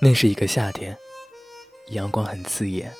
那是一个夏天，阳光很刺眼，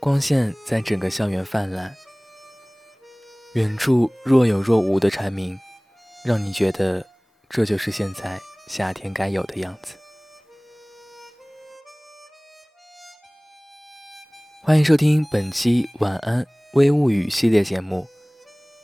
光线在整个校园泛滥。远处若有若无的蝉鸣，让你觉得这就是现在夏天该有的样子。欢迎收听本期晚安微物语系列节目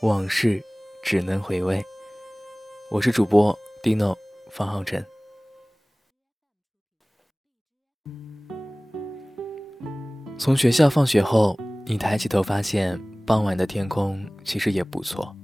《往事只能回味》，我是主播 Dino 方浩辰。从学校放学后，你抬起头发现傍晚的天空其实也不错。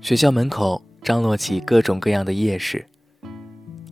学校门口张罗起各种各样的夜市，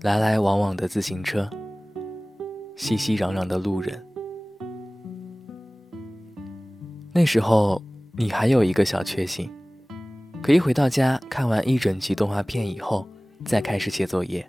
来来往往的自行车，熙熙攘攘的路人。那时候你还有一个小确幸，可以回到家看完一整集动画片以后，再开始写作业。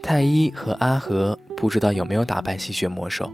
太一和阿和。不知道有没有打败吸血魔兽？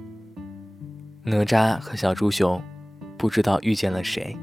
哪吒和小猪熊不知道遇见了谁？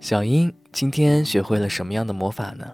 小樱今天学会了什么样的魔法呢？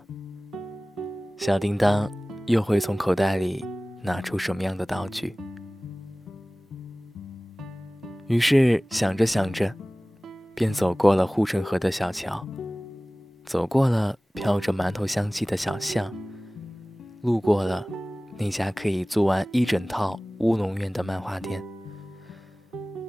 小叮当又会从口袋里拿出什么样的道具？于是想着想着，便走过了护城河的小桥，走过了飘着馒头香气的小巷，路过了。那家可以租完一整套乌龙院的漫画店，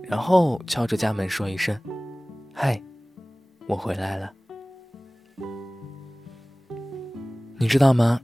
然后敲着家门说一声：“嗨，我回来了。”你知道吗？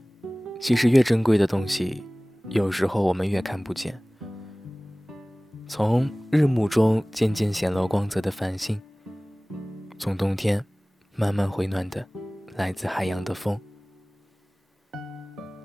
其实越珍贵的东西，有时候我们越看不见。从日暮中渐渐显露光泽的繁星，从冬天慢慢回暖的来自海洋的风。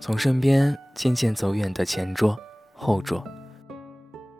从身边渐渐走远的前桌、后桌，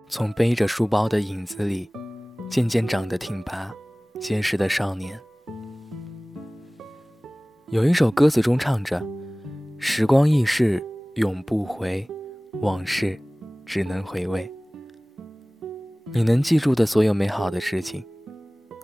从背着书包的影子里，渐渐长得挺拔、结实的少年。有一首歌词中唱着：“时光易逝永不回，往事只能回味。”你能记住的所有美好的事情，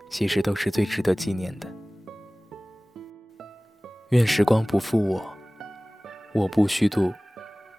其实都是最值得纪念的。愿时光不负我。我不虚度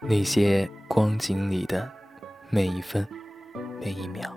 那些光景里的每一分每一秒。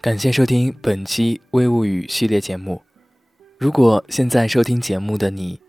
感谢收听本期微物语系列节目。如果现在收听节目的你，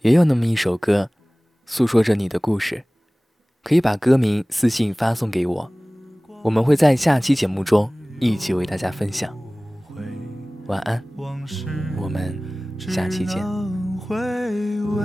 也有那么一首歌，诉说着你的故事，可以把歌名私信发送给我，我们会在下期节目中一起为大家分享。晚安，我们下期见。回味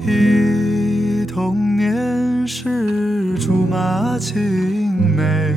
忆童年时竹马青梅，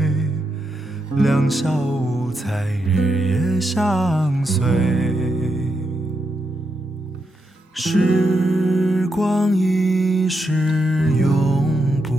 两小无猜日夜相随。时光一逝永不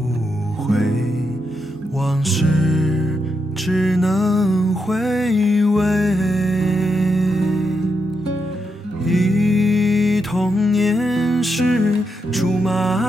回，往事只能。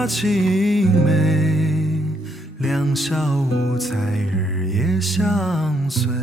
马青梅，两小无猜日夜相随。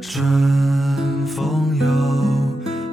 春风又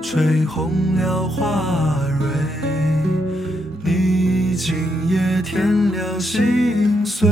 吹红了花蕊，你今夜添了心碎。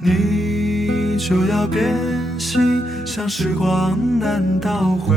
你就要变心，像时光难倒回，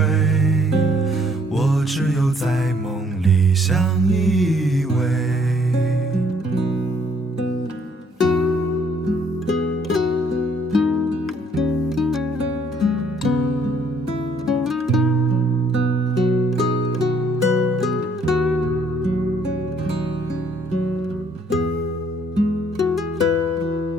我只有在梦里相依偎。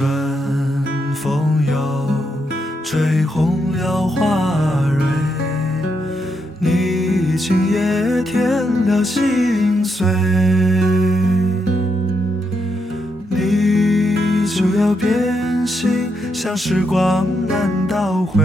春风又吹红了花蕊，你今夜添了心碎，你就要变心，像时光难倒回。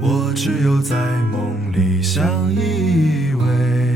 我。只有在梦里相依偎。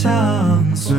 相随。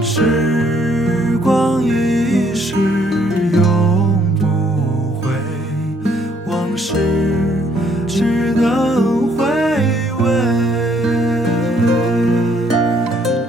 时光一逝永不回，往事只能回味。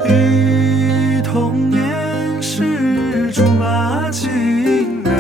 忆童年时竹马青梅，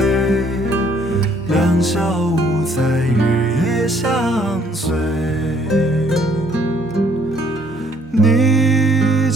两小无猜日夜相随。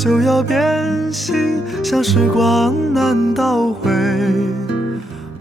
就要变心，像时光难倒回，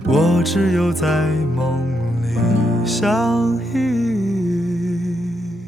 我只有在梦里相依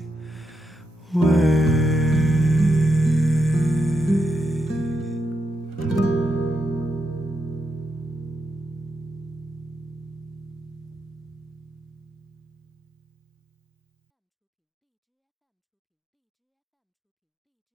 偎。